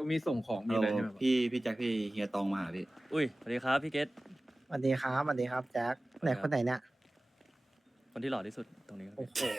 ก็มีส่งของมีอะไรใช่ไหมครับพี่พี่แจ็คพี่เฮียตองมาหาพี่อุ้ยสวัสดีครับพี่เกตสวัสดีครับสวัสดีครับแจ็คไหนคนไหนเนี่ยคนที่หล่อที่สุดตรงนี้ครับโอ้พี่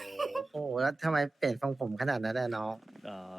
โหโอ้โหแล้วทำไมเปลี่ยนทรงผมขนาดนั้นได้น้องเอ่อ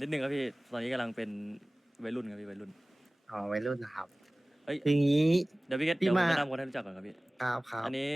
นิดนึงครับพี่ตอนนี้กำลังเป็นวัยรุ่นครับพี่วัยรุ่น อ๋อวัยรุ่นนะครับเฮ้ย ทีนี้ เดี๋ยวพี่เกตพี่เดี๋ยวผมมาแนะนำคนให้รู้จักก่อนครับพี่ครับครับอันนี้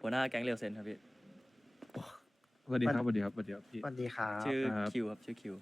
หัวหน้าแก๊งเรียวเซนครับพี่สวัสดีครับสวัสดีครับสวัสดีครับพี่ สวัสดีครับชื่อครับ คิวครับชื่อคิว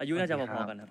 อายุน่าจะสวัสดีพครัอบๆกันครับ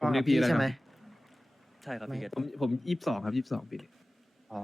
ผมเรียกพี่แล้วใช่ไหมนะใช่ครับพี่เกตผมผมยี่สิบสองครับยี่สิบสองปีนี้อ๋อ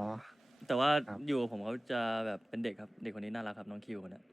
แต่ว่าครับ อยู่กับผมเขาจะแบบเป็นเด็กครับเด็กคนนี้น่ารักครับน้องคิวคนเนี้ย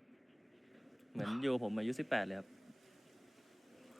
เหมือนอยู่กับผมอายุสิบแปดเลยครับ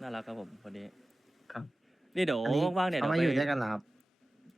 น่ารักครับผมคนนี้ครับ นี่เดี๋ยวอันนี้ว่างๆเนี่ยเขาเดี๋ยวมาไปอยู่ด้วยกันเหรอครับ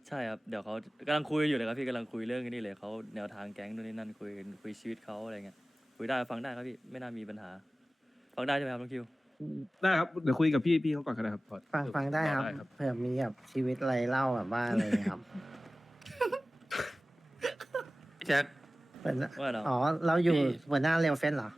ใช่ครับเดี๋ยวเขากำลังคุยอยู่เลยครับพี่กำลังคุยเรื่องนี้เลยเขาแนวทางแก๊งนู่นนี่นั่นคุยกันคุยชีวิตเขาอะไรเงี้ยคุยได้ฟังได้ครับพี่ไม่น่ามีปัญหา ฟังได้ใช่ไหมครับน้องคิว ได้ครับเดี๋ยวคุยกับพี่พี่เขาก่อนก็ได้ครับพอฟังฟังได้ครับได้ครับ เผื่อมีแบบชีวิตอะไรเล่าแบบว่าอะไรครับ พี่แจ็คเป็นว่าเนาะอ๋อ เราอยู่หัวหน้าเรลเฟนเหรอ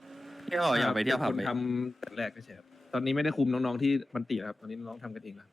พี่อ๋ออยากไปเที่ยวผับคนไหมทำแต่แรกก็ใช่ครับตอนนี้ไม่ได้คุมน้องๆที่มันติแล้วครับตอนนี้น้องๆทำกันเองแล้ว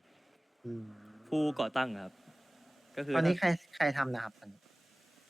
อืมผู้ก่อตั้งครับ ก็คือตอนนี้ใครใครทำนะครับตอนนี้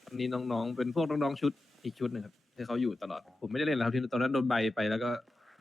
ตอนนี้น้องๆเป็นพวกน้องๆชุดอีกชุดหนึ่งครับที่เขาอยู่ตลอดผมไม่ได้เล่นแล้วครับที่ตอนนั้นโดนใบไปแล้วก็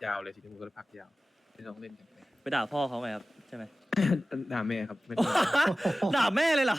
ยาวเลยทีนี้ผมก็เลยพักยาว ที่น้องเล่นกันไปไปด่าพ่อเขาไงครับใช่ไหม ด่าแม่ครับไม่ด่าแม่เลยเหรอ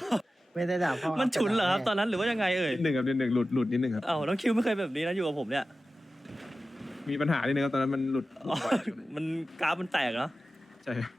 ไม่ได้ด่าพ่อมันฉุนเหรอครับแต่ตอนนั้นหรือว่ายังไงเอ่ยนิดหนึ่งครับนิดหนึ่งหลุดหลุดนิดหนึ่งครับ เอ้าน้องคิวไม่เคยเป็นแบบนี้นะอยู่กับผมเนี่ยมีปัญหานิดนึงครับตอนนั้นมันหลุดหลุอ๋อดบ่อยช่วงนั้นมันกราฟมันแตกเนาะใช่ครับ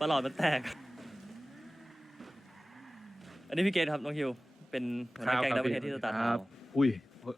ประหลอดมันแตก อันนี้พี่เกตครับน้องคิว เป็นหัวหน้าแก๊งดับเบิลเฮดที่สตาร์ทคเฮารับส์อุ้ย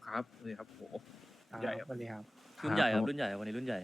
ครับนี่ครับโหครับใหญ่ครับ สวัสดีครับ รุ่นใหญ่ครับรุ่นใหญ่วันนี้รุ่นใหญ่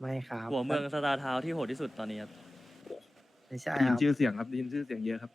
ไม่ครับหัวเมืองสตาร์ทาวน์ที่โหดที่สุดตอนนี้ครับไม่ใช่ได้คยินรับชื่อเสียงครับได้ยินชื่อเสียงเยอะครับ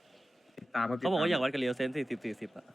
ติดตามครับเขาบอกว่าอยากวัดกับเรียวเซนสี่สิบสี่สิบอะ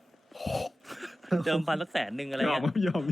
เดิมพันสักแสนหนึ่งอะไรยอมเงี้ยครับยอม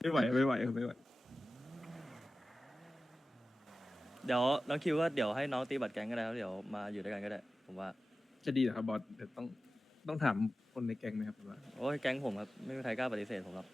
ไม่ไหวไม่ไหวครับไม่ไหวเดี๋ยวน้องคิวก็เดี๋ยวให้น้องตีบัตรแก๊งก็ได้แล้วเดี๋ยวมาอยู่ด้วยกันก็ได้ ผมว่าจะดีเหรอครับบอสเดี๋ยวต้องต้องถามคนในแก๊งไหมครับว่าโอ้ยแก๊งผมครับไม่มีใครกล้าปฏิเสธผมหรอก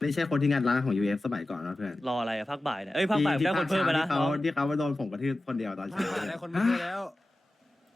ไม่ใช่คนที่งานร้านของ UF สมัยก่อนนะเพื่อนรออะไรอะภาคบ่ายเนี่ยเอ้ยภาคบ่ายที่ได้คนเพิ่มไปนะที่เขาน้องที่เขาไปโดนผมกระทืบคนเดียวตอนเช้าได้คนมาเที่ยวแล้ว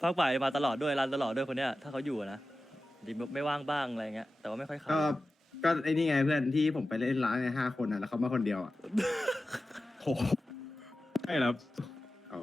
ภาคบ่ายมาตลอดด้วยรันตลอดด้วยคนเนี้ยถ้าเขาอยู่อะนะดีไม่ว่างบ้างอะไรเงี้ยแต่ว่าไม่ค่อยเข้าก็ก็ไอ้นี่ไงเพื่อนที่ผมไปเล่นร้านในห้าคนน่ะแล้วเขามาคนเดียวอะโอ้โหใช่ครับเอา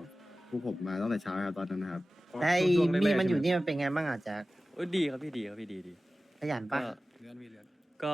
พวกผมมาตั้งแต่เช้าครับตอนนั้นนะครับไอ้ช่วงแรกๆนี่มันอยู่ใช่ไหนี่มันเป็นไงบ้างอะแจ็คเอ้ยดีครับพี่ดีครับพี่ดีดีขยันก็ปะเรือนมีเรือน ก็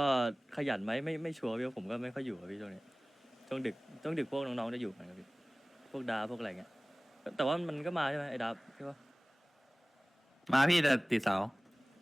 ขยันไหมไม่ไม่ชัวร์พี่ว่าผมก็ไม่ค่อยอยู่ครับพี่ช่วงนี้ช่วงดึกช่วงดึกพวกน้องๆจะอยู่กันครับพี่พวกดาพวกอะไรเงี้ยแต่ว่ามันก็มาใช่ไหมไอ้ดาบใช่ปะมาพี่แต่ติดเสา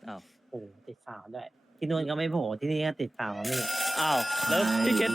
อ้าวโอ้ติดสาวด้วย ที่นู่นก็ไม่โผล่ที่นี่ก็ติดสาวนี่อ้าวแล้วพี่เคส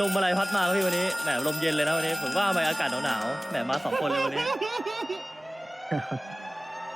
ลมอะไรพัดมาครับพี่วันนี้แหมลมเย็นเลยนะวันนี้ผมว่าทำไมอากาศหนาวๆแหมมาสองคนเลยวันนี้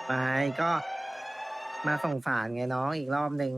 ไปก็มาส่งสารไงน้องอีกรอบหนึ่ง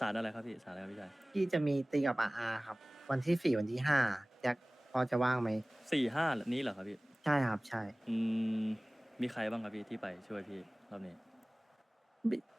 สารอะไรครับพี่สารอะไรครับพี่ชายที่จะมีตีกับอาอาครับ วันที่สี่วันที่ห้าแจ็คพอจะว่างไหมสี่ห้านี้เหรอครับพี่ใช่ครับใช่อืมมีใครบ้างครับพี่ที่ไปช่วยพี่รอบนี้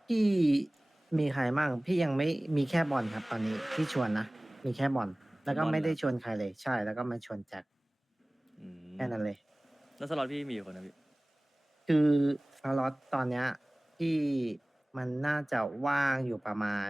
พี่มีใครบ้างพี่ยังไม่มีแค่บอลครับ ตอนนี้ที่ชวนนะมีแค่บอลแล้วก็ไม่ได้ชวนใครเลย ใช่แล้วก็มาชวนแจ็คอืมแค่นั้นเลย แล้วสล็อตพี่มีอยู่คนนะพี่คือสล็อตตอนเนี้ยที่มันน่าจะว่างอยู่ประมาณ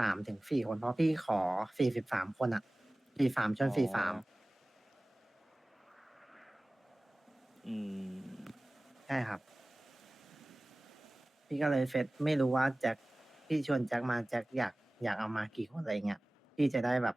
สามถึงสี่คนเพราะพี่ขอสี่สิบสามคนอะสี่สามชนสี่สามอืม ใช่ครับ พี่ก็เลยเฟซไม่รู้ว่าแจ็คพี่ชวนแจ็คมาแจ็คอยากอยากเอามากี่คนอะไรเงี้ยพี่จะได้แบบ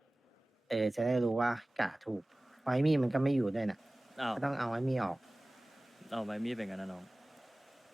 เออจะได้รู้ว่ากะถูกไว้มีมันก็ไม่อยู่ด้วยนะอ้าวก็ต้องเอาไว้มีออก เอาไม้มีดเป็นกันนะน้อง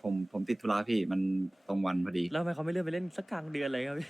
ผมผมติดธุระพี่มันตรงวันพอดี แล้วทำไมเขาไม่เลื่อนไปเล่นสักกลางเดือนเลยครับพี่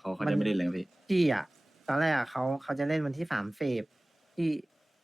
เขาเขาจะไม่ได้เลยครับพี่ พี่อะตอนแรกอะเขาเขาจะเล่นวันที่สามเฟบที่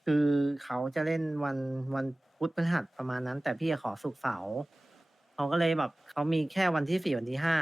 คือเขาจะเล่นวันวันพุธพฤหัสประมาณนั้น แต่พี่ขอสุกร์เสาร์เขาก็เลยแบบเขามีแค่วันที่สี่วันที่ห้า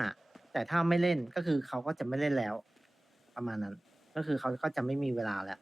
แต่ถ้าไม่เล่นก็คือเขาก็จะไม่เล่นแล้ว ประมาณนั้น ก็คือเขาก็จะไม่มีเวลาแล้ว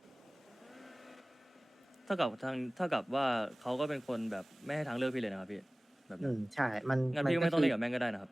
เท่ากับทางเท่ากับว่าเขาก็เป็นคนแบบไม่ให้ทางเลือกพี่เลยนะครับพี่แบบอืนั้นมใช่ มันงั้นมัพี่ก็ไม่ต้องคืเล่นกับแม่งก็ได้นะครับ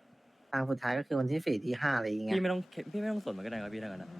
ทางสุดท้ายก็คือวันที่สี่ที่ห้าอะไรอย่างเงี้ย พี่ไม่ต้องพี่ไม่ต้องสนมันก็ได้ครับพี่ถ้างั้นนะ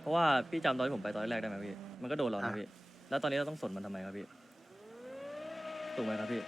เพราะว่าพี่จำตอนที่ผมไปตอนแรกได้ไหมพี่มันก็โดนเรานะอะ พี่แล้วตอนนี้เราต้องสนมันทำไมครับพี่ถูกไหมครับพี่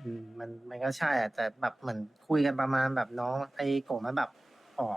อืมมันมันก็ใช่อะแต่แบบเหมือนคุยกันประมาณแบบน้องไอ้โกะมันแบบขอ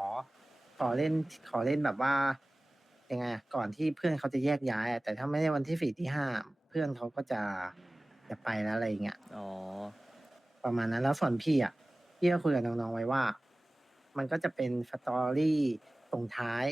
ขอเล่นขอเล่นแบบว่ายังไงอะก่อนที่เพื่อนเขาจะแยกย้ายอะแต่ถ้าไม่ได้วันที่สี่ที่ห้าเพื่อนเขาก็จะจะไปแล้วอะไรอย่างเงี้ยอ๋อ ประมาณนั้นแล้วส่วนพี่อะ พี่ก็คุยกับน้องๆไว้ว่า มันก็จะเป็นสตอรี่ตรงท้าย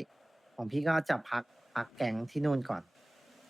ของพี่ก็จะพักพักแก๊งที่นู่นก่อน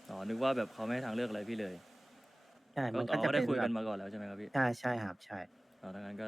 อ๋อนึกว่าแบบเขาไม่ให้ทางเลือกอะไรพี่เลยใช่ก็มันก็อ๋อจะก็ได้เป็นคุยแบกันบมาก่อนแล้วใช่ไหมครับพี่ใช่ใช่ครับใช่ อ๋อถ้างั้นก็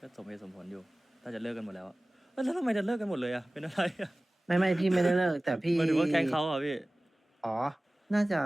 ก็สมเหตุสมผลอยู่ ถ้าจะเลิกกันหมดแล้วอะเอ้ยแล้วทำไมจะเลิกกันหมดเลยอะเป็นอะไรอะไม่ไม่พี่ไม่ได้เลิก แต่พี่หมายถึงว่าแก๊งเขาอะพี่ อ๋อ น่าจะ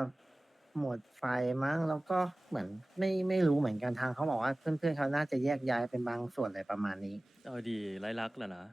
หมดไฟมั้งแล้วก็เหมือนไม่ไม่รู้เหมือนกันทางเขาบอกว่าเพื่อนๆเขาน่าจะแยกย้ายเป็นบางส่วนอะไรประมาณนี้เอาดีไร้รักแหละนะ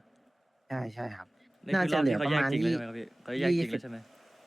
ใช่ใช่ครับ นี่คือรอบนี้เขาแยกจริงแล้วใช่ไหมครับพี่เขาแยกจริงแล้วใช่ไหม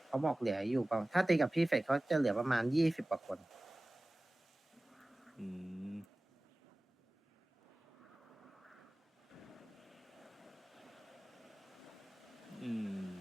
เขาบอกเหลืออยู่เปล่าถ้าตีกับพี่เฟดเขาจะเหลือประมาณยี่สิบกว่าคน อืมอืม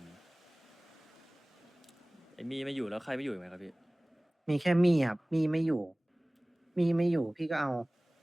ไอ้มีไม่อยู่แล้วใครไม่อยู่อีกไหมครับพี่ มีแค่มี่ครับ มี่ไม่อยู่ มี่ไม่อยู่ พี่ก็เอา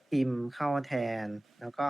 ทีมเข้าแทน แล้วก็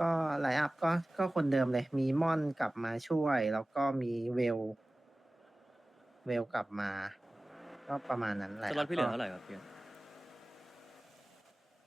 ก็ไลน์อัพก็ก็คนเดิมเลย มีม่อนกลับมาช่วย แล้วก็มีเวล เวลกลับมา ก็ประมาณนั้นแหละสล็อตพี่เหลือเท่าไหร่ครับพี่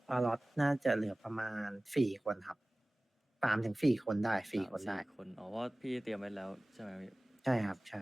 สล็อตน่าจะเหลือประมาณสี่คนครับสามถึงสี่คนได้สี่สามคนได้ คนอ๋อว่าพี่เตรียมไว้แล้วใช่ไหมพี่ใช่ครับ ใช่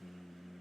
อืม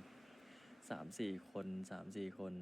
สามสี่คนสามสี่คน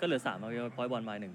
ก็เหลือสามเอาพอยบอลมาหนึ่ง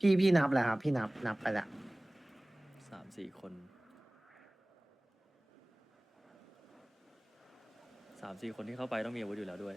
พี่พี่นับแล้วครับ พี่นับนับไปแล้วสามสี่คนสามสี่คนที่เข้าไปต้องมีอาวุธอยู่แล้วด้วย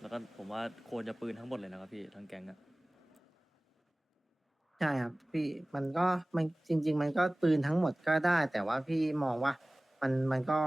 แล้วก็ผมว่าควรจะปืนทั้งหมดเลยนะครับพี่ทั้งแก๊งอะใช่ครับพี่มันก็มันจริง ๆ มันก็ปืนทั้งหมดก็ได้ แต่ว่าพี่มองว่า มันมันก็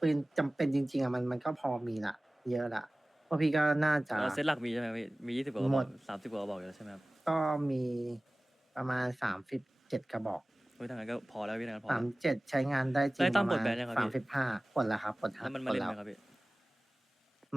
ปืนจำเป็นจริง ๆอะมันมันก็พอมีละเยอะละเพราะพี่ก็น่าจะ แล้วเซตหลักมีใช่ไหมพี่มียี่สิบกว่ากระหบมอกดสามสิบกว่ากระบอกอยู่แล้วใช่ไหมครับก็มีประมาณสามสิบเจ็ดกระบอกเฮ้ยทางนั้นก็พอแล้วพี่ทางนั้นพอสาแล้มวเจ็ดใช้งานได้จริงได้ตั้มประปลดแบนยังครับสามพี่สิบห้าปลดแล้วครับปลดแล้วมันปมาลดเล่นแล้ไหว มครับพี่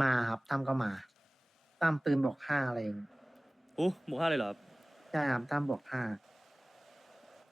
มาครับตั้มก็มาตั้มปืนบวกห้าอะไรอย่างงี้อู้หมู่ห้าเลยเหรอครับใช่ครับตั้มบวกห้า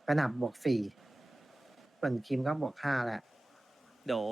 กระหนับบวกสี่ส่วนคิมก็บวกห้าแหละ เดี๋ยว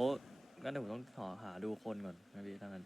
งั้นเดี๋ยวผมต้องขอหาดูคนก่อนนะพี่ทางนั้น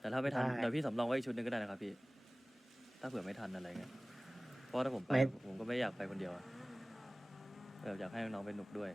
แต่ถ้าไม่ทันได้เดี๋ยวพี่สำรองไว้อีกชุดหนึ่งก็ได้นะครับพี่ ถ้าเผื่อไม่ทันอะไรเงี้ยเพราะว่าถ้าผมไปไม่ ผมก็ไม่อยากไปคนเดียวอะแบบอยากให้น้องๆไปหนุกด้วย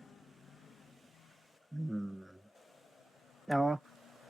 อืม แล้ว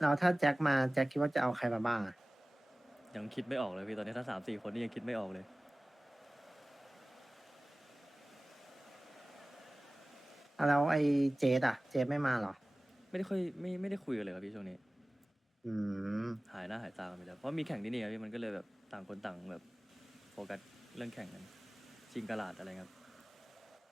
แล้วถ้าแจ็คมาแจ็คคิดว่าจะเอาใครมาบ้างอะยังคิดไม่ออกเลยพี่ตอนนี้ถ้าสามสี่คนนี่ยังคิดไม่ออกเลย อะแล้วไอ้เจดอะเจดไม่มาเหรอ ไม่ได้ค่อยไม่ไม่ได้คุยกันเลยครับพี่ช่วงนี้ อืม หายหน้าหายตากันไปแล้วเพราะมีแข่งที่นี่ครับพี่มันก็เลยแบบต่างคนต่างแบบโฟกัสเรื่องแข่งกันชิงกระลาดอะไรครับ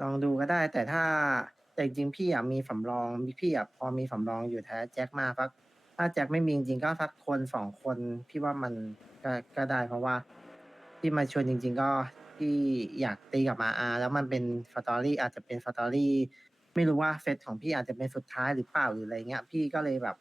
ลองดูก็ได้แต่ถ้าแต่จริงๆพี่อะมีสำรองมีพี่อะพอมีสำรองอยู่แท้แจ็คมาสัก ถ้าแจ็คไม่มีจริงๆก็สักคนสองคนพี่ว่ามันก็ก็ได้เพราะว่าที่มาชวนจริง ๆ ก็พี่อยากตีกับมาอาแล้วมันเป็นสตอรี่อาจจะเป็นสตอรี่ไม่รู้ว่าเซตของพี่อาจจะเป็นสุดท้ายหรือเปล่าหรืออะไรเงี้ย พี่ก็เลยแบบ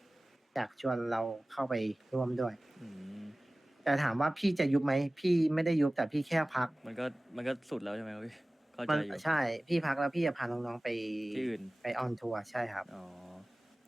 อยากชวนเราเข้าไปร่วมด้วย อืมแต่ถามว่าพี่จะยุบไหมพี่ไม่ได้ยุบแต่พี่แค่พัก มันก็มันก็สุดแล้วใช่ไหมครับพี่เข้าใจมันอยู่ใช่ พี่พักแล้วพี่จะพาน้องๆไปที่อื่นไปออนทัวร์ใช่ครับ อ๋อ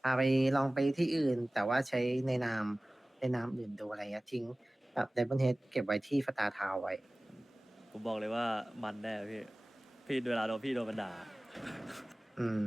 พาไปลองไปที่อื่น แต่ว่าใช้ในนามในนามอื่นดูอะไรเงี้ยทิ้งแบบไดบอนเฮดเก็บไว้ที่สตาร์ทาวไว้ ผมบอกเลยว่ามันแน่พี่ พี่เวลาโดนพี่โดนบันด่าอืม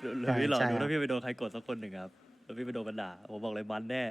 หรือหรือใช่พี่ลองใช่ดูครับ ถ้าพี่ไปโดนใครกดสักคนหนึ่งครับแล้วพี่ไปโดนบันด่าผมบอกเลยมันแน่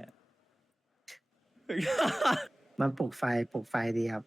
มันปลุกไฟปลุกไฟดีครับ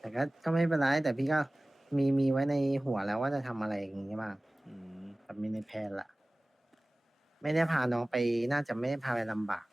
แต่ก็ก็ไม่เป็นไรแต่พี่ก็มีมีไว้ในหัวแล้วว่าจะทำอะไรอย่างงี้บ้างอืม แบบมีในแพลนละ ไม่ได้พาน้องไปน่าจะไม่ได้พาไปลำบาก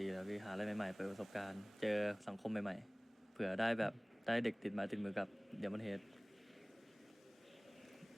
ดีแล้วพี่หาอะไรใหม่ๆเปิดประสบการณ์ เจอสังคมใหม่ๆ เผื่อได้แบบได้เด็กติดไมาติดมือกับเดี๋ยวมันเฮด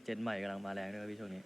เจนใหม่กำลังมาแรงด้วยครับพี่ช่วงนี้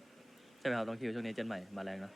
ใช่ไหมครับน้องคิวช่วงนี้เจนใหม่มาแรงเนอะ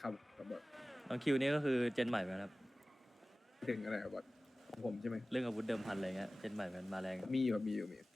ครับครับบอสน้องคิวนี่ก็คือเจนใหม่เหมือนกันครับถึงอะไรครับบอสของผมใช่ไหมเรื่องอาวุธเดิมพันอะไรเงี้ยเจนใหม่เหมือนมาแรง มีอยู่ครับมีอยู่มีอยู่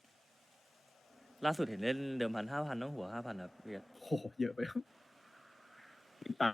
ล่าสุดเห็นเล่นเดิมพันห้าพันน้องหัวห้าพันครับพี่โอ้โหเยอะไปครับตา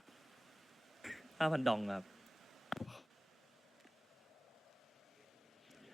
ห้าพันดองครับ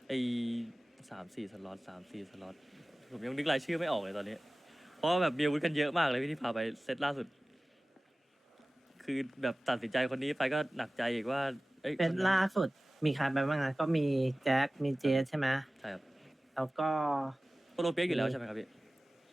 ไอสามสี่สล็อตสามสี่สล็อตผมยังนึกรายชื่อไม่ออกเลยตอนนี้ เพราะว่าแบบมีอาวุธกันเยอะมากเลยพี่ที่พาไปเซตล่าสุด คือแบบตัดสินใจคนนี้ไปก็หนักใจอีกว่าอ้ยเป็นคนนั้นล่าสุดมีใครไปบ้างนะก็มีแจ็คมีเจสใช่ไหมใช่ครับแล้วก็โปโลเปียกอยู่แล้วใช่ไหมครับพี่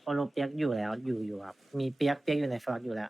โปโลเปียกอยู่แล้วอยู่อยู่ครับ มีเปียกเปียกอยู่ในฟลอตอยู่แล้ว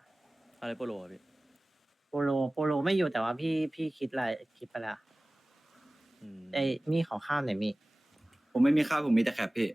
อะไรโปโลอะพี่โปโลโปโลไม่อยู่แต่ว่าพี่พี่คิดอะไรคิดไปแล้วอืมไอ้มีขอข้าวหน่อยมีผมไม่มีข้าวผมมีแต่แคปพี่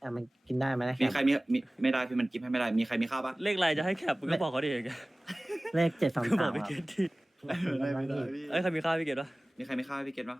แต่มันกินได้ไหมนะมีแบใครมีมีไม่ได้พี่มันกิฟให้ไม่ได้ มีใครมีข้าวปะเลขอะไรจะให้แคปมึงก็บอกเขาดิเองเลขเจ็ดสามก็บสาอกมพี่เกตที่ไม่ได้พี่เอ้ยใครมีข้าวพี่เกตปะมีใครมีข้าวให้พี่เกตปะ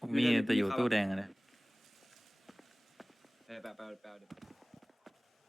ผมมีแต่อยู่ตู้แดงอะนะเออแปลแปลแปลเดี๋ยว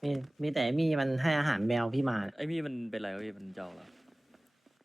มีมีแต่มีมันให้อาหารแมวพี่มาไอพี่มันเป็นไรวะพี่มันเจาเหรอ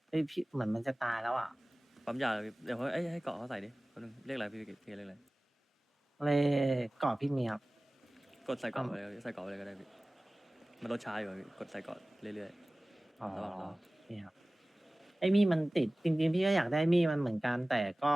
เฮ้ยพี่เหมือนมันจะตายแล้วอะปั๊มยาเลยพี่เดี๋ยวเขาเอ้ยให้เกาะเขาใส่ดิแป๊บนึงเลขอะไรพี่เกตพี่เลขอะไรเลยเกาะพี่เมียครับ กดใส่เกาะอืมไปเลยใส่เกาะไปเลยก็ได้พี่มันลดช้าอยู่อะพี่กดใส่เกาะเรื่อยอ๋อระหว่างรอนี่ครับไอ้มีมันติดจริงๆพี่ก็อยากได้มีมันเหมือนกันแต่ก็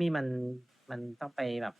มีมันมันต้องไปแบบ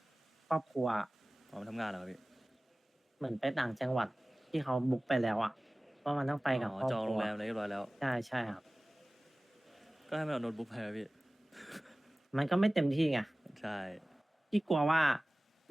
ครอบครัวๆ อ๋อมันทำงานเหรอครับพี่เหมือนไปต่างจังหวัดที่เขาบุกไปแล้วอะเพราะมันต้องไปกับอ๋อครอบจองคโรรังวแรมอะไรเรียบร้อยแล้ว ใช่ใช่ครับ ก็ให้มันเอาโน้ตบุ๊กไปครับพี่ มันก็ไม่เต็มที่ไงใช่พี่กลัวว่า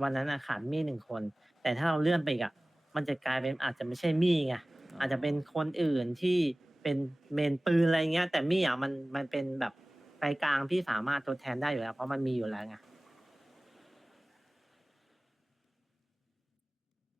วันนั้นอะขาดมี่หนึ่งคน แต่ถ้าเราเลื่อนไปอีกอะมันจะกลายเป็นอาจจะไม่ใช่มี่ไงอาจจะเป็นคนอื่นที่เป็นเมนปืนอะไรเงี้ย แต่มี่อะมันมันเป็นแบบไปกลางพี่สามารถทดแทนได้อยู่แล้ว เพราะมันมีอยู่แล้วไง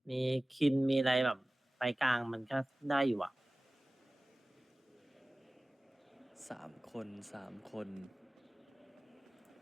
มีคินมีอะไรแบบไปกลางมันก็ได้อยู่อะสามคนสามคน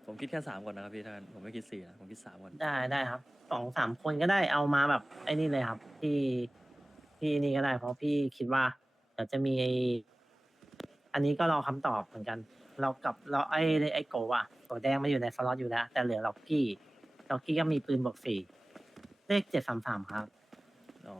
ผมคิดแค่สามก่อนนะครับพี่ท่านผมไม่คิดสี่นะผมคิดสามก่อนได้ได้ครับสองสามคนก็ได้เอามาแบบไอ้นี่เลยครับ ที่ที่นี่ก็ได้ เพราะพี่คิดว่าเดี๋ยวจะมีไอ้อันนี้ก็รอคำตอบเหมือนกัน เรากับเราไอ้ไอ้โกะอะโกะแดงมาอยู่ในสล็อตอยู่แล้วแต่เหลือล็อกกี้ล็อกกี้ก็มีปืนบวกสี่เลขเจ็ดสามสามครับ อ๋อ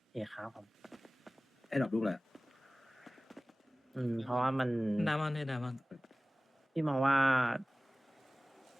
โอเคครับผมไอ้ดอกลูกแหละอืม เพราะว่ามันดามอนให้ดามอนพี่มองว่า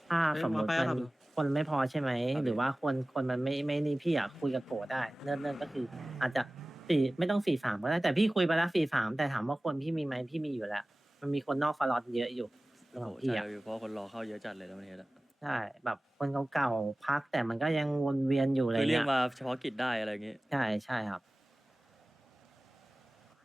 ถ้าเอ้ยสมมติมาไปมันครับ คนไม่พอใช่ไหมหรือว่าคนคนมันไม่ไม่นี่พี่อยากคุยกับโกะได้ เริ่มเริ่มก็คือ อาจจะสี่ไม่ต้องสี่สามก็ได้แต่พี่คุยไปแล้วสี่สามแต่ถามว่าคนพี่มีไหมพี่มีอยู่แล้ว มันมีคนนอกฟลอตเยอะอยู่โอ้ขโหองพี่ใช่อะ พี่เพราะคนรอเข้าเยอะจัดเลยแล้วมันเห็นอะใช่แบบคนเก่าๆพักแต่มันก็ยังวนเวียนอยู่อะไรคือเรียเงี้กยมาเฉพาะกิจได้อะไรอย่างงี้ ใช่ใช่ครับ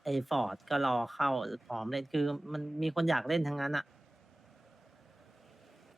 ไอ้ฟอร์ดก็รอเข้าพร้อมเล่นคือ มันมีคนอยากเล่นทั้งนั้นอะ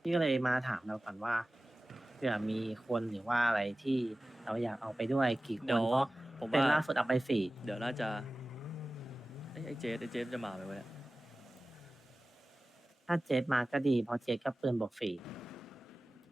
พี่ก็เลยมาถามเราก่อนว่าเผื่อมีคนหรือว่าอะไรที่เราอยากเอาไปด้วยกี่คเดี๋ยนวเพราะผมเป็นว่าล่าสุดเอาไปสี่เดี๋ยวน่าจะเอ้ยไอ้เจสไอ้เจสจะมาไหมวะเนี่ยถ้าเจสมาก็ดีเพราะเจสก็ปืนบวกสี่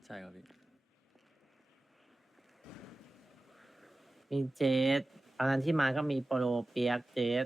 ใช่ครับพี่มีเจสตอนนั้นที่มาก็มีโปโลเปียกเจส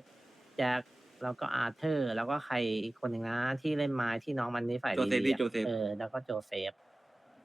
แจ็คแล้วก็อาร์เธอร์ แล้วก็ใครอีกคนหนึ่งนะที่เล่นไม้ที่น้องมันนี่ฝ่ายโจเซฟดีพี่ๆโจอะเซฟ เออแล้วก็โจเซฟ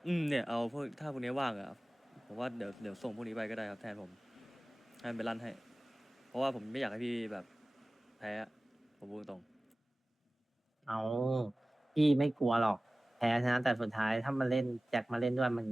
อืมเนี่ยเอาพวกถ้าพวกนี้ว่างอะผมว่าเดี๋ยวเดี๋ยวส่งพวกนี้ไปก็ได้ครับแทนผมให้มันไปลั่นให้ เพราะว่าผมไม่อยากให้พี่แบบแพ้อะผมพูดตรง เอาพี่ไม่กลัวหรอกแพ้ชนะแต่สุดท้ายถ้ามาเล่นแจ็คมาเล่นด้วยมัน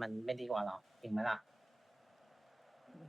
มันไม่ดีกว่าหรอกจริงไหมล่ะ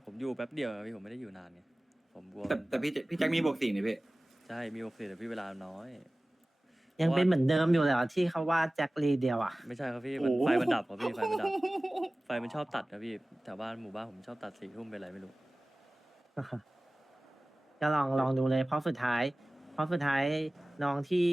ผมอยู่แป๊บเดียวอะพี่ผมไม่ได้อยู่นานไง ผมกลัวแต่มันแต่พี่แจ็คพี่แจ็คมีบวกสี่นี่พี่ใช่มีโอเคแต่พี่เวลาน้อย ยังเพราะว่าเป็นเหมือนเดิมอยู่เลยที่เขาว่าแจ็คลีเดียวอะ ไม่ใช่ครับพี่มันไฟมันดับครับพี่ไฟมันดับ ไฟมันชอบตัดครับพี่แถวบ้านหมู่บ้านผมชอบตัดสี่ทุ่มเป็นไรไม่รู้ก็ลองลองดูเลยเพราะสุดท้าย เพราะสุดท้ายน้องที่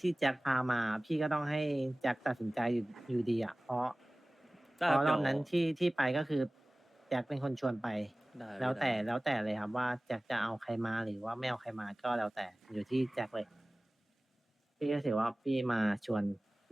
ที่แจ็คพามา พี่ก็ต้องให้แจ็คตัดสินใจอยู่อยู่ดีอะเพราะได้เพคราะรเดี๋อยบวนั้นที่ที่ไปก็คือ แจ็คเป็นคนชวนไป ได้แล้วแต่ได้แล้วแต่เลยครับว่าแจ็คจะเอาใครมาหรือว่าไม่เอาใครมาก็แล้วแต่อยู่ที่แจ็คเลย พี่ก็ถือว่าพี่มาชวน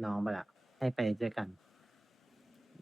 น้องไปละให้ไปด้วยกัน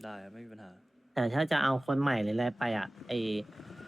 ได้ไม่มีปัญหา แต่ถ้าจะเอาคนใหม่หรืออะไรไปอะไอ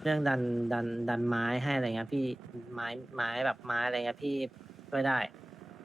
เรื่องดันดันดันไม้ให้อะไรเงี้ยพี่ไม้ไม้แบบไม้อะไรเงี้ยพี่ช่วยได้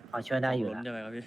พอช่วยได้อยู่ล้นนะใช่ไหมครับพี่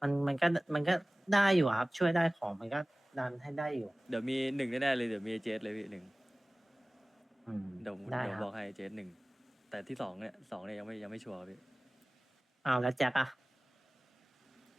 มันมันก็มันก็ได้อยู่อะครับ ช่วยได้ของมันก็ ดันให้ได้อยู่ เดี๋ยวมีหนึ่งแน่ๆเลยเดี๋ยวมีเจสเลยพี่หนึ่งอืมเดี๋ยวผมได้เดี๋ยวครับบอกให้เจสหนึ่งแต่ที่สองเนี่ยสองเนี่ยยังไม่ยังไม่ชัวร์ครับพี่เอาแล้วแจ็คอะ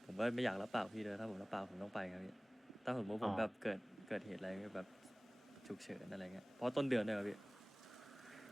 ผมก็ไม่อยากรับปากพี่เลยถ้าผมรับปากผมต้องไปครับพี่ถ้าสมมติผมอ๋อแบบเกิดเกิดเหตุอะไรแบบฉุกเฉินอะไรเงี้ยเพราะต้นเดือนเนี่ยครับพี่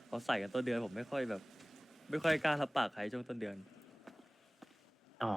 เพราะใส่กันต้นเดือนผมไม่ค่อยแบบ ไม่ค่อยกล้ารับปากใครช่วงต้นเดือน อ๋อ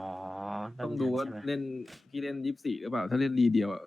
ต้องดูว่าใช่ไหมเล่นพี่เล่นยี่สิบสี่หรือเปล่า ถ้าเล่นรีเดียวอะ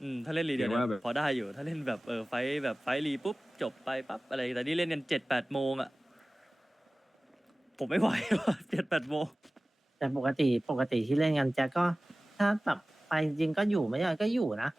อืมถ้าเล่นรีเดียวเดี๋ยวว่าเนี่ยแบบ พอได้อยู่ ถ้าเล่นแบบเออไฟท์แบบไฟท์รีปุ๊บจบไปปั๊บอะไร แต่นี่เล่นกันเจ็ดแปดโมงอะ ผมไม่ไหวว่ะเจ็ดแปดโมง แต่ปกติปกติที่เล่นกันแจ็คก็ ถ้าแบบไปจริงๆก็อยู่ไม่ใช่ก็อยู่นะ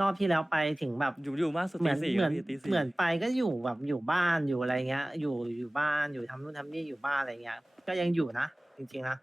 รอบที่แล้วไปถึงแบบอยู่อยู่มากสุดเหมืตีอนสี่เหคมืรัอบนพี่ตีสี่เหมือนไปก็อยู่แบบอยู่บ้านอยู่อะไรเงี้ย อยู่อยู่บ้านอยู่ทำนู่นทำนี่อยู่บ้านอะไรเงี้ย ก็ยังอยู่นะจริงๆนะ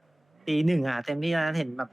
ตีหนึ่งอะเต็มที่แล้วเห็นแบบ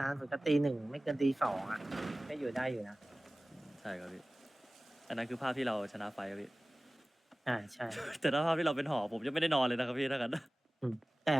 นานสุดก็ตีหนึ่งไม่เกินตีสองอะก็อยู่ได้อยู่นะใช่ครับพี่อันนั้นคือภาพที่เราชนะไฟท์ครับพี่ใช่ใช่ แต่ถ้าภาพที่เราเป็นหอผมจะไม่ได้นอนเลยนะครับพี่ถ้ากันแต่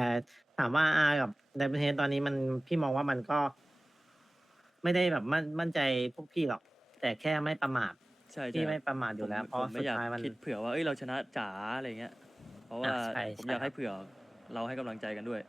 ถามว่าอากับไดประเทศตอนนี้มันพี่มองว่ามันก็ ไม่ได้แบบมั่นมั่นใจพวกพี่หรอก แต่แค่ไม่ประมาทใช่ใช่พี่ไม่ประมาทอยู่แล้วผมเพราะผมไม่สุดอยากท้ายมัน คิดเผื่อว่าเอ้ยเราชนะจ๋าอะไรเงี้ย เพราะว่าอะใช่ผมใช่ อยากให้ครับเผื่อเราให้กำลังใจกันด้วย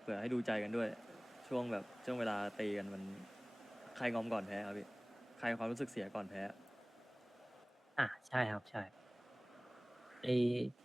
เผื่อให้ดูใจกันด้วย ช่วงแบบช่วงเวลาตีกันมัน ใครงอมก่อนแพ้ครับพี่ใครความรู้สึกเสียก่อนแพ้ อะใช่ครับใช่ไอ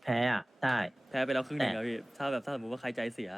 แพ้อะได้แพ้ไปแล้วครึ่งหนึ่งแต่ครับพี่ถ้าแบบถ้าสมมติว่าใครใจเสีย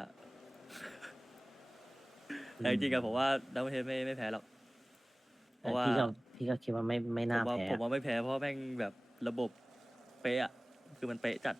แต่จริงๆอะผมว่าดัมเบิลเฮดไม่ไม่แพ้หรอกเพแต่ราะว่าพี่ก็พี่ก็คิดว่าไม่ไม่ผมน่าว่าแพ้ผมว่าไม่แพ้เพราะแม่งแบบระบบเป๊ะอะคือมันเป๊ะจัด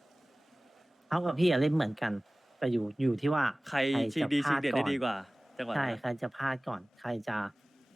เท่ากับพี่อะเล่นเหมือนกัน แต่อยู่อยู่ที่ว่าใครใครชิงจะดีพชิลางดเด่นก่ได้อนดีกว่า จังหวะใช่นั้นใครจะพลาดก่อน ใครจะ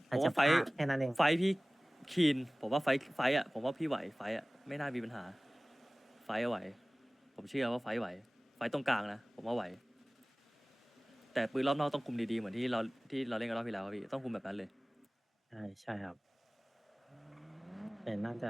ใครผมจะว่าไฟพท์ลาดแค่นั้นเอง ไฟท์พี่คีนผมว่าไฟท์ไฟท์อะผมว่าพี่ไหวไฟท์อะไม่น่ามีปัญหา ไฟท์อะไหว ผมเชื่อว่าไฟท์ไหว ไฟท์ตรงกลางนะผมว่าไหว แต่ปืนรอบนอกต้องคุมดีๆเหมือนที่เราที่เราเล่นกันรอบที่แล้วครับพี่ต้องคุมแบบนั้นเลย ใช่ใช่ครับแต่น่าจะ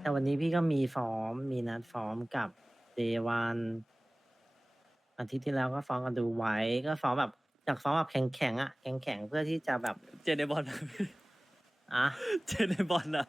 แต่วันนี้พี่ก็มีฟอร์ม มีนัดฟอร์มกับเดวันอาทิตย์ที่แล้วก็ฟอร์มกันดูไว้ ก็ฟอร์มแบบ จากฟอร์มแบบแข็งๆอะแข็งๆเพื่อที่จะแบบเจนในบอล อะเจนในบอลอะ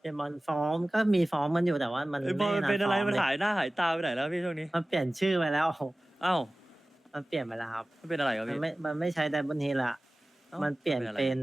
เดมอนฟอร์มก็มีฟอร์มมันอยู่แต่ว่ามันไอ้บอลมันเป็นอะไรฟร์มันเลยหายหน้าหายตาไปไหนแล้วพี่ช่วงนี้มันเปลี่ยนชื่อไปแล้ว อ้าวมันเปลี่ยนไปแล้วครับ มันเป็นอะไรครับมันพี่ไม่มันไม่ใช้ไดบนเฮละอ้ามันเปลี่ยนอะไรเป็น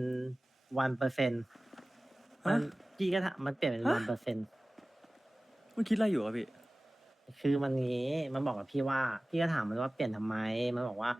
วันเปอร์เซ็นต์มันฮะ พี่ก็ถามมันเปลี่ยนเป็นฮะวันเปอร์เซ็นต์มันคิดอะไรอยู่ครับพี่ คือมันงี้มันบอกกับพี่ว่า พี่ก็ถามมันว่าเปลี่ยนทำไม มันบอกว่า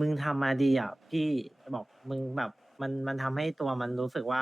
มึงทำมาดีอะ พี่บอกมึงแบบมันมันทำให้ตัวมันรู้สึกว่า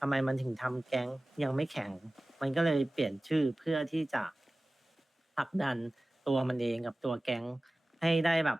ทำไมมันถึงทำแก๊งยังไม่แข็ง มันก็เลยเปลี่ยนชื่อเพื่อที่จะผลักดันตัวมันเองกับตัวแก๊งให้ได้แบบ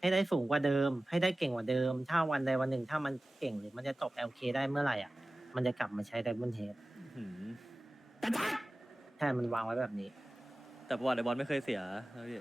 ให้ได้สูงกว่าเดิม ให้ได้เก่งกว่าเดิม ถ้าวันใดวันหนึ่ง ถ้ามันเก่งหรือมันจะจบ LK ได้เมื่อไหร่อะ มันจะกลับมาใช้ไดมอนเฮดหืมใช่มันวางไว้แบบนี้ แต่ประวัติไอ้บอลไม่เคยเสียนะพี่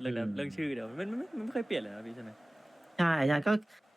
เรื่องนั้นอืม เรื่องชื่อเดี๋ยวมันมันมันไม่เคยเปลี่ยนเลยนะพี่ใช่ไหมใช่ใช่ก็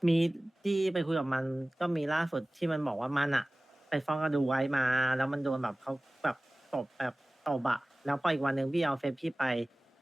มีที่ไปคุยกับมันก็มีล่าสุดที่มันบอกว่ามันอะไปฟ้องกระดูไว้มา แล้วมันโดนแบบเขาแบบตบแบบตบอะแล้วพออีกวันหนึ่งพี่เอาเฟซพี่ไป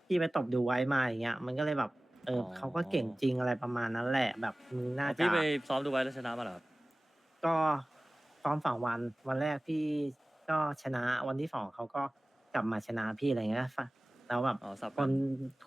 พี่ไปตบดูไว้มาอย่างเงี้ยมันก็เลยแบบเออเขาก็เก่งจริงอะไรประมาณนั้นแหละ แบบมึงน่าอ๋อจะพี่ไปซ้อมดูไว้แล้วชนะมาเหรอครับก็ซ้อมฝั่งวันวันแรกพี่ก็ชนะวันที่สองเขาก็กลับมาชนะพี่อะไรเงี้ย แล้วแบบอ๋อสับคกันน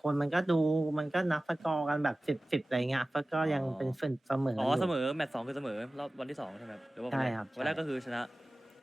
คนมันก็ดูมันก็นับสกอร์กันแบบสิบสิบอะไรเงี้ยก็ก็ยังอ๋อเป็นฝืนเสมออ๋ออยู่ เสมอแมตช์สองคือเสมอรอบวันที่สองใช่ไหมครับหรือว่าวันแรกใช่ครับวันแรกใช่ก็คือชนะ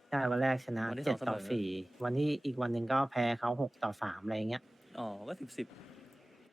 ใช่วันแรกชนะวันที่เจ็ดสองต่อเสมอสี่วันที่อีกวันหนึ่งก็แพ้เขาหกต่อสามอะไรเงี้ยอ๋อก็สิบสิบ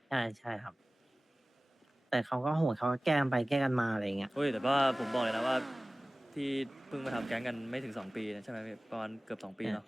ใช่ใช่ครับ แต่เขาก็โหดเขาก็แก้มไปแก้กันมาอะไรเงี้ย เฮ้ยแต่ว่าผมบอกเลยนะว่า ที่เพิ่งมาทำแก๊งกันไม่ถึงสองปีนะใช่ไหมพี่ประมาณเกือบสองปีเนาะ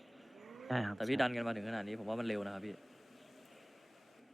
ใช่ครับแต่พี่ใช่ดันกันมาถึงขนาดนี้ผมว่ามันเร็วนะครับพี่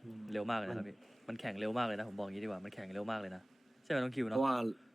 อืมเร็วมากเลยนะครับพี่มันแข่งเร็วมากเลยนะผมบอกอย่างนี้ดีกว่ามันแข่งเร็วมากเลยนะใช่ไหมน้องคิวเพเนาะราะว่า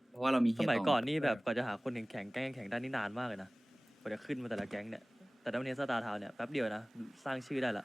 เพราะว่าเรามีสเฮียมัยตงก่อนนี่แบบกว่าจะหาคนแข่งแข่งแก๊งแข่งได้นี่นานมากเลยนะกว่าจะขึ้นมาแต่ละแก๊งเนี่ยแต่ดัมเบลสตาร์ทาวเนี่ยแป๊บเดียวนะสร้างชื่อได้ละ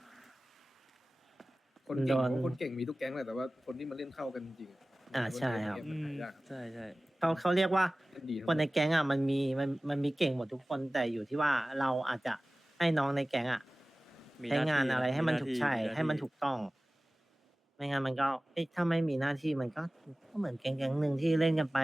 คนเก่งผมว่าคนเก่งมีทุกแก๊งแหละแต่ว่าคนที่มาเล่นเข้ากันจริงๆอ่าใช่ครับ มันหายากใช่ใช่เขาเขาเรียกว่า เล่นดีทั้งคนในแก๊งอะมันมีมันมันมีเก่งหมดทุกคนแต่อยู่ที่ว่าเราอาจจะให้น้องในแก๊งอะมีใช้งานที่อะไรให้มันาถูกที่ใช่หาให้มันที่ถูกต้อง ไม่งั้นมันก็เอ้ยถ้าไม่มีหน้าที่มันก็ก็เหมือนแก๊งแก๊งหนึ่งที่เล่นกันไป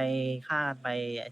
ฆ่ากันไป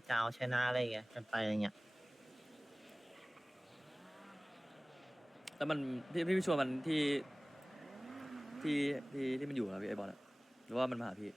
จะเอาชนะอะไรอย่างเงี้ยกันไปอะไรเงี้ย แล้วมันพี่พี่ชวนมันที่ที่ที่ที่มันอยู่นะพี่ไอบอลอะหรือว่ามันมาหาพี่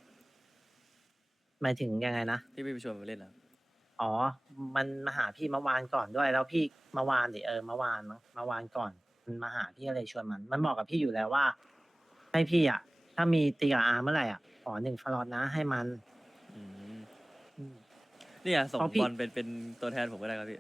หมายถึงยังไงนะ ที่พี่ไปชวนมันไปเล่นนะอ๋อ มันมาหาพี่เมื่อวานก่อนด้วย แล้วพี่เมื่อวานดิเออเมื่อวานมั้งเมื่อวานก่อน มันมาหาพี่ก็เลยชวนมัน มันบอกกับพี่อยู่แล้วว่า ให้พี่อะ ถ้ามีตีกับอาเมื่อไหร่อะขอหนึ่งฟลอตนะให้มัน อืมอืมเนี่ยส่งเพราะพี่ บอลเป็นเป็นตัวแทนผมก็ได้ครับพี่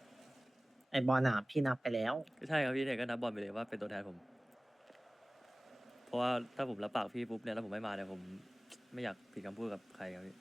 ไอบอลอะพี่นับไปแล้วใช่ครับพี่เนี่ยก็นับบอลไปเลยว่าเป็นตัวแทนผม เพราะว่าถ้าผมรับปากพี่ปุ๊บเนี่ยแล้วผมไม่มาเนี่ยผม ไม่อยากผิดคำพูดกับใครครับพี่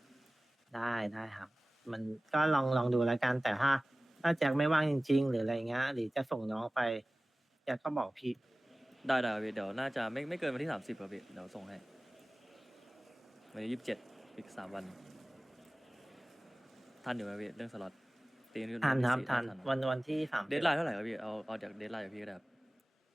ได้ได้ครับ มันก็ลองลองดูแล้วกันแต่ถ้า ถ้าแจ็คไม่ว่างจริง ๆ หรืออะไรเงี้ยหรือจะส่งน้องไปแจ็คก็บอกพี่ได้ได้ครับพี่เดี๋ยวน่าจะไม่ไม่เกินวันที่สามสิบครับพี่เดี๋ยวส่งให้ วันนี้ยี่สิบเจ็ดอีกสามวันทันอยู่ไหมพี่เรื่องสล็อตตีกัทันครับสี่ทันทัวันวันที่สามเดทไลน์เท่าไหร่ครับพี่เอาเอาจากเดทไลน์จากพี่ก็ได้ครับ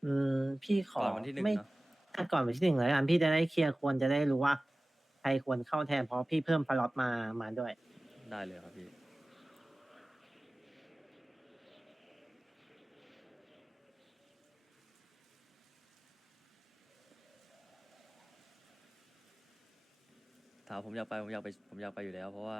อืมพี่ขอก่อนวันที่หนึ่งไม่เนาะถ้าก่อนวันที่หนึ่งเลยกันพี่จะได้เคลียร์ควรจะได้รู้ว่าใครควรเข้าแทนเพราะพี่เพิ่มฟลอตมามาด้วย ได้เลยครับพี่ามผมอยากไปผมอยากไปผมอยากไปอยู่แล้ว เพราะว่า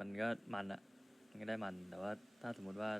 มันก็มันอะมันก็ได้มัน แต่ว่าถ้าสมมุติว่า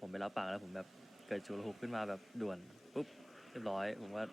ผมไปรับปากแล้วผมแบบเกิดชุลหุกขึ้นมาแบบด่วนปุ๊บเรียบร้อย ผมว่า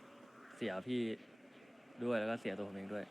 เสียพี่ด้วยแล้วก็เสียตัวผมเองด้วย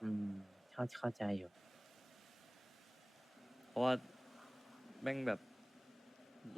อืม เข้าเข้าใจอยู่ เพราะว่าแม่งแบบ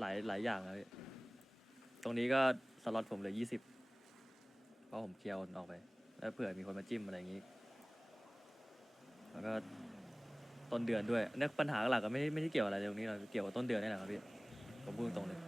หลายหลายอย่างอะพี่ตรงนี้ก็สล็อตผมเหลือยี่สิบเพราะผมเคลียร์คนออกไป แล้วเผื่อมีคนมาจิ้มอะไรอย่างนี้ แล้วก็ต้นเดือนด้วยเนี่ยปัญหาหลักก็ไม่ได้ไม่ได้เกี่ยวอะไรตรงนี้หรอกเกี่ยวกับต้นเดือนนี่แหละครับพี่ผมพูดตรงเลย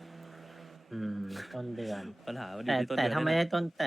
อืม ต้นเดือน ปัญหามันอแต่ยู่ที่ต้นแต่เดือนถ้าไม่นี่แหได้ละต้นแต่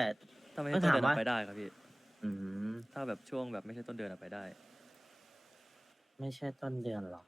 ถ้าไม่ต้ใช่องต้นเดือนถามว่า อะไปได้ครับพี่ อืม ถ้าแบบช่วงแบบไม่ใช่ต้นเดือนอะไปได้ ไม่ใช่ต้นเดือนหรอ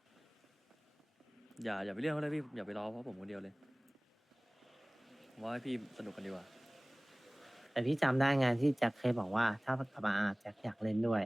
อย่าอย่าไปเรียกเขาเลยพี่อย่าไปรอเพราะผมคนเดียวเลยผมว่าให้พี่สนุกกันดีกว่า แต่พี่จำได้ไงที่แจ็คเคยบอกว่า ถ้ากลับมาแจ็คอยากเล่นด้วย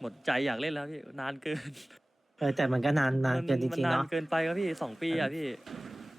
หมดใจอยากเล่นแล้วพี่นานเกินเออแต่มันก็นานนานเกินจมัริงๆนานเนาะ เกินไปครับพี่สองปีอะพี่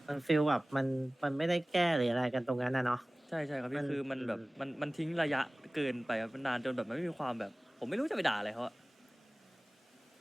มันฟีลแบบมันมันไม่ได้แก้หรืออะไรกันตรงนั้นนะเนาะ ใช่ใช่ครับมัพี่น คือมันแบบอืมมันมันทิ้งระยะเกินไปครับมันนานจนแบบมันไม่มีความแบบ ผมไม่รู้จะไปด่าอะไรเขาอะ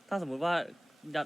ถ้าสมมุติว่า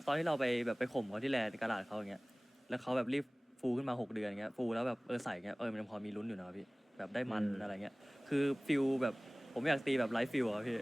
ตอนที่เราไปแบบไปข่มเขาที่แลนด์กระดาษเขาอย่างเงี้ยแล้วเขาแบบรีบฟูขึ้นมาหกเดือนอย่างเงี้ยฟูแล้วแบบเออใส่เงี้ยเออมันยังพอมีลุ้นอยู่นะครับพี่ แบบได้มันอะไรเงี้ยคือฟิลแบบผมอยากตีแบบไลฟ์ฟิลอะครับพี่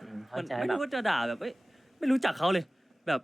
อืมมัเข้านใจไม่แบบรู้ว่าจะด่าแบบเอ้ยไม่รู้จักเขาเลย แบบ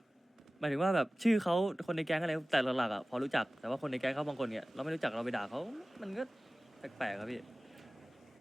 หมายถึงว่าแบบชื่อเขาคนในแก๊งอะไรแต่หลักๆอะพอรู้จักแต่ว่าคนในแก๊งเขาบางคนเนี่ยเราไม่รู้จักเราไปด่าเขามันก็แปลกๆครับพี่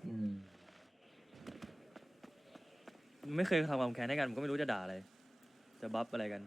อืมไม่เคยทำความแค้นให้กันผมก็ไม่รู้จะด่าอะไรจะบัฟอะไรกัน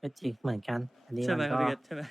ก็จริงเหมือนกัน อันนี้ใช่ไหมมันครับก็พี่เกศใช่ไหม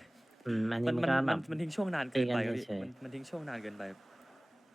อืมอันนี้มันมันมันก็มัแบนบมันทิ้งช่วงนานเกินไปครับพี่ตีกันเฉยๆ มันมันทิ้งช่วงนานเกินไป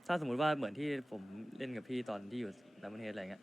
ถ้าสมมุติว่าเหมือนที่ผมเล่นกับพี่ตอนที่อยู่ดัมเบิลเฮดอะไรเงี้ย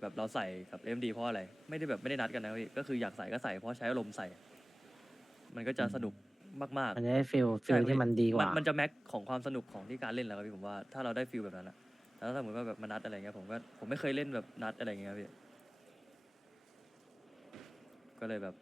แบบเราใส่กับเอ็มดีเพราะอะไร ไม่ได้แบบไม่ได้นัดกันนะพี่ก็คืออยากใส่ก็ใส่เพราะใช้อารมณ์ใส่ มันก็จะสนุกมากๆมันจะได้ฟีลฟีลใช่ที่มันดีกว่ามันจะแม็กของความสนุกของที่การเล่นแล้วครับพี่ผมว่าถ้าเราได้ฟิลแบบนั้นอะแล้วถ้าสมมติว่าแบบมานัดอะไรเงี้ยผมก็ผมไม่เคยเล่นแบบนัดอะไรเงี้ยครับพี่ก็เลยแบบ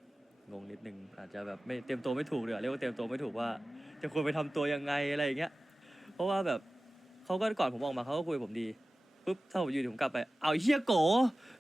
งงนิดนึงอาจจะแบบไม่เตรียมตัวไม่ถูกเดี๋ยวาเรียกว่าเตรียมตัวไม่ถูกว่า จะควรไปทำตัวยังไงอะไรอย่างเงี้ย เพราะว่าแบบเขาก็ก่อนผมออกมาเขาก็คุยกับผมดีปุ๊บถ้าผมอยู่ดีผมกลับไป เอาไอ้เฮียโก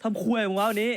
ทำคุยมึงวะวันนี้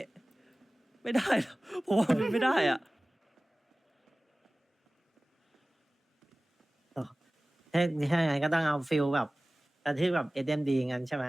ไม่ได้หรอกผมว่ามันไม่ได้อะ ถ้าถ้าอย่างนั้นก็ต้องเอาฟิลแบบกระที่แบบเอเดมดีงั้นใช่ไหม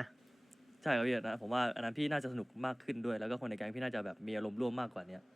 ใช่ครับพี่นะผมว่าอันนั้นพี่น่าจะสนุกมากขึ้นด้วย แล้วก็คนในแก๊งพี่น่าจะแบบมีอารมณ์ร่วมมากกว่าเนี้ยเพ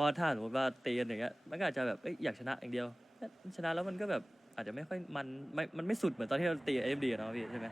ราะถ้าสมมติว่าตีกันอย่างเงี้ยมันก็อาจจะแบบเอ้ยอยากชนะอย่างเดียว ชนะแล้วมันก็แบบอาจจะไม่ค่อยมันไม่มันไม่สุดเหมือนตอนที่เราตีเอ็มดีนะพี่ใช่ไหม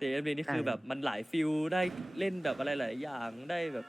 ตีเอ็มดีนี่คือแบบมันหลายฟิลได้เล่นแบบอะไรหลายอย่างได้แบบ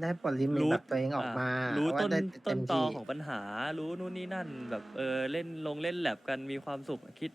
ได้ปลดลิมิตรู้แบบตัวเองออกมา รู้ต้นต้นตอของปัญหา รู้นู่นนี่นั่น แบบเออเล่นลงเล่นแลบกันมีความสุขคิด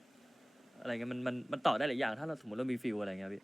อะไรเงี้ยมันมันมันต่อได้หลายอย่าง ถ้าเราสมมติเรามีฟิลอะไรเงี้ยพี่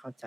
เข้าใจ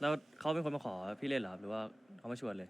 แล้วเขาเป็นคนมาขอพี่เล่นเหรอครับหรือว่าเขามาชวนเลย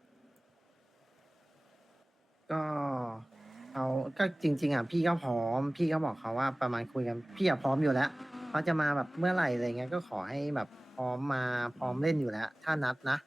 ก็เขาก็จริง ๆอะพี่ก็พร้อม พี่ก็บอกเขาว่าประมาณคุยกันพี่อะพร้อมอยู่แล้วเขาจะมาแบบเมื่อไหร่อะไรเงี้ยก็ขอให้แบบพร้อมมาพร้อมเล่นอยู่แล้ว ถ้านัดนะ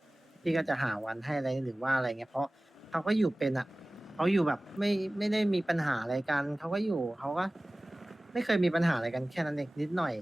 พี่ก็จะหาวันให้อะไรหรือว่าอะไรเงี้ยเพราะเขาก็อยู่เป็นอะเขาอยู่แบบไม่ไม่ได้มีปัญหาอะไรกันเขาก็อยู่เขาก็ ไม่เคยมีปัญหาอะไรกันแค่นั้นเองนิดหน่อย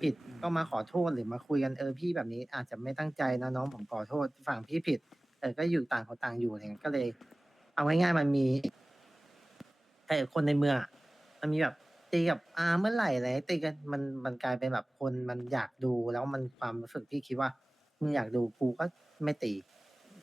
ผิด ก็มาขอโทษหรือมาคุยกันเออพี่แบบนี้อาจจะไม่ตั้งใจนะน้องผมขอโทษฝั่งพี่ผิดเออก็อยู่ต่างคนต่างอยู่อะไรเงี้ยก็เลย เอาง่ายๆมันมีแต่คนในเมืองอะมันมีแบบตีกับอาเมื่อไหร่อะไรตีกันมันมันกลายเป็นแบบคนมันอยากดูแล้วมันความรู้สึกพี่คิดว่ามึงอยากดูกูก็ไม่ตี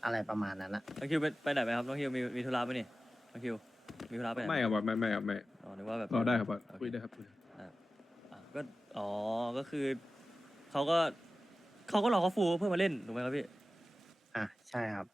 อะไรประมาณนั้นอะ น้องคิวไปไปไหนไหมครับน้องคิวมีมีธุระไหมนี่น้องคิวมีธุระไปไหนหไม่ครับบอสไม่ไม่ครับไม่อ๋อนึกว่าแบบรอได้ครับบอสโอเคุยได้ครับคุยได้ อะก็อ๋อ ก็คือเขาก็เขาก็รอเขาฟูเพื่อมาเล่นถูกไหมครับพี่ อะใช่ครับ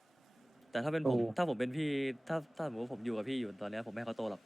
แต่ถ้าเป็นผมโอ้ถ้าผมเป็นพี่ ถ้าถ้าสมมติว่าผมอยู่กับพี่อยู่ตอนเนี้ยผมไม่ให้เขาโตหรอก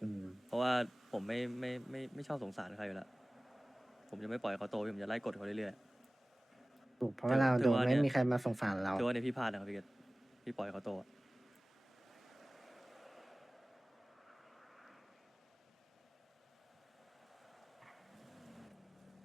อืม เพราะว่าผมไม่ไม่ไม่ไม่ชอบสงสารใครอยู่แล้ว ผมจะไม่ปล่อยเขาโตผมจะไล่กดเขาเรื่อย ถูกเพราะเวลาถืโดอนว่าไม่เนี่ย มีใครมาสงสารเราๆตัวาในยพี่พลาดนะครับพี่เกดพี่ปล่อยเขาโตอะ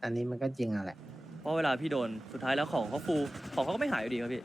อันนี้มันก็จริงอะแหละ เพราะเวลาพี่โดนสุดท้ายแล้วของเขาฟูของเขาก็ไม่หายอยู่ดีครับพี่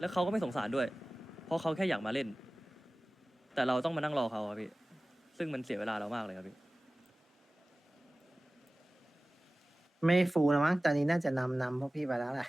แล้วเขาก็ไม่สงสารด้วย เพราะเขาแค่อยากมาเล่น แต่เราต้องมานั่งรอเขาครับพี่ ซึ่งมันเสียเวลาเรามากเลยครับพี่ ไม่ฟูแล้วมั้งตอนนี้น่าจะนำนำพวกพี่ไปแล้วแหละ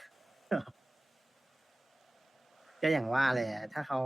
ก็อย่างว่าเลยอะถ้าเขา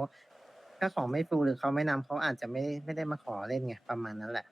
ถ้าของไม่ฟูหรือเขาไม่นำเขาอาจจะไม่ไม่ได้มาขอเล่นไงประมาณนั้นแหละ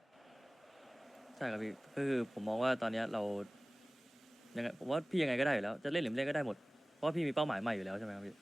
ใช่ครับพี่ก็คือผมมองว่าตอนเนี้ยเรา ยังไงผมว่าพี่ยังไงก็ได้อยู่แล้ว จะเล่นหรือไม่เล่นก็ได้หมด เพราะว่าพี่มีเป้าหมายใหม่อยู่แล้วใช่ไหมครับพี่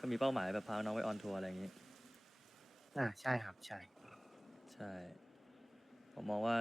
ก็มีเป้าหมายแบบพาน้องไปออนทัวร์อะไรอย่างนี้ อ่าใช่ครับ ใช่ ใช่ ผมมองว่า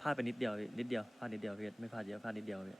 พลาดไปนิดเดียวพี่นิดเดียวพลาดนิดเดียวพี่ไม่พลาดเยอะพลาดนิดเดียวพี่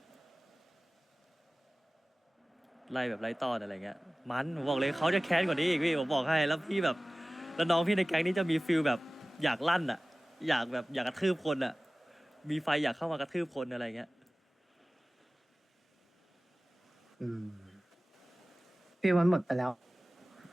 ไล่แบบไล่ต้อนอะไรเงี้ย มันผมบอกเลยเขาจะแค้นกว่านี้อีกพี่ผมบอกให้แล้วพี่แบบแล้วน้องพี่ในแก๊งนี้จะมีฟิลแบบอยากลั่นอะอยากแบบอยากกระทืบคนอะ มีไฟอยากเข้ามากระทืบคนอะไรเงี้ย อืมพี่วันหมดไปแล้ว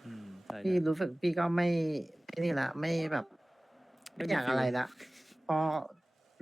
อืมใช่พี่ใช่ รู้สึกพี่ก็ไม่ไม่นี่ละไม่แบบไม่อยากอะไรละพอ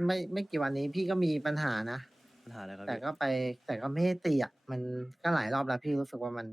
ไม่ไม่กี่วันนี้พี่ก็มีปัญหานะ ปัญหาอะไรครับแต่พี่ก็ไปแต่ก็ไม่ให้ตีอะมันก็หลายรอบแล้วพี่รู้สึกว่ามัน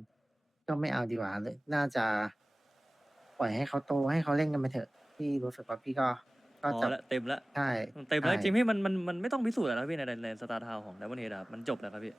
ก็ไม่เอาดีกว่าเลยน่าจะ ปล่อยให้เขาโตให้เขาเล่นกันไปเถอะ พี่รู้สึกว่าพี่ก็ ก็พอจะละเต็มละใช่ มันเต็มแล้วจใช่ริงๆพี่มันมันมันไม่ต้องพิสูจน์แล้วพี่ในในในสตาร์ทาวของไดมอนเฮดครับมันจบแล้วครับพี่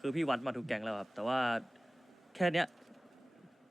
คือพี่วัดมาทุกแก๊งแล้วครับ แต่ว่าแค่เนี้ย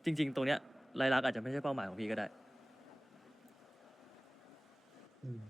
จริง ๆ ตรงเนี้ยรายลักษณ์อาจจะไม่ใช่เป้าหมายของพี่ก็ได้ อืม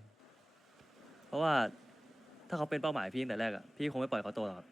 เพราะว่าถ้าเขาเป็นเป้าหมายพี่ตั้งแต่แรกอะพี่คงไม่ปล่อยเขาโตหรอกครับ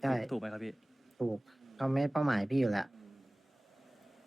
ใช่ถูกไหมครับพี่ ถูกเขาไม่เป้าหมายพี่อยู่แล้ว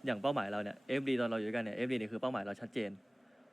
อย่างเป้าหมายเราเนี่ยเอฟดีตอนเราอยู่ด้วยกันเนี่ยเอฟดีเนี่ยคือเป้าหมายเราชัดเจน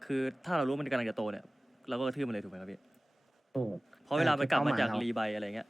คือถ้าเรารู้มันกำลังจะโตเนี่ยเราก็กระทืบมันเลยถูกไหมครับพี่ถูกเพราะเวลามันกลับมาจากเออคือเป้าหมายเรารีใบอะไรเงี้ย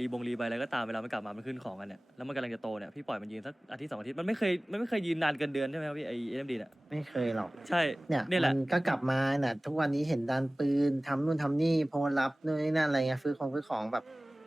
รีบงรีใบอะไรก็ตามเวลามันกลับมามันขึ้นของกันเนี่ยแล้วมันกำลังจะโตเนี่ยพี่ปล่อยมันยืนสักอาทิตย์สองอาทิตย์มันไม่เคยมันไม่เคยยืนนานเกินเดือนใช่ไหมครับพี่ไอเอ็มดีเนี่ยไม่เคยหรอกใช่เนี่ยเนี่ยแหละมันก็กลับมาน่ะทุกวันนี้เห็นดันปืนทำนู่นทำนี่โพลรับนู่นนี่นั่นอะไรเงี้ยซื้อของซื้อของแบบ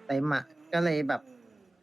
เต็มอะก็เลยแบบ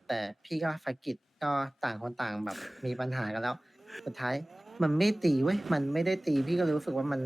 แต่พี่ก็ไฟกิจก็ต่างคนต่างแบบมีปัญหากันแล้ว สุดท้าย มันไม่ตีเว้ย มันไม่ได้ตีพี่ก็เลยรู้สึกว่ามัน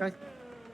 ก็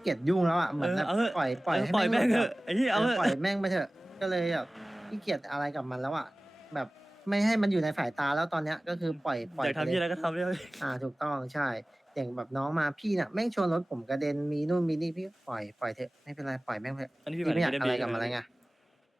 เกลียดยุ่งแล้วอะ เหมือนแบบเออเอาเถอะปล่อยปล่อยให้ปล่อยแม่งหเถลุดอะไอ้ที่เอาเอเถออะปล่อยแม่งไปเถอะ ก็เลยแบบพี่เกียดอะไรกับมันแล้วอะ แบบไม่ให้มันอยู่ในสายตาแล้วตอนเนี้ย ก็คือปล่อยปล่อยอยากไปทำเลยที่อะไรก็ทำเลยอ่าถูกต้องใช่ อย่างแบบน้องมาพี่น่ะแม่งชนรถผมกระเด็นมีนู่นมีนี่พี่ก็ปล่อยปล่อยเถอะไม่เป็นไรปล่อยแม่งเถอะอันนี้พี่พี่ไม่อยากหอะไรเอ็กับดีอะไรไง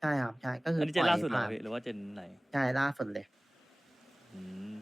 ใช่ครับใช่ก็คืออันนี้เจปนล่อยล่าสุดเหรอผ่านพี่หรือว่าเจนไหนใช่ล่าสุดเลย อืม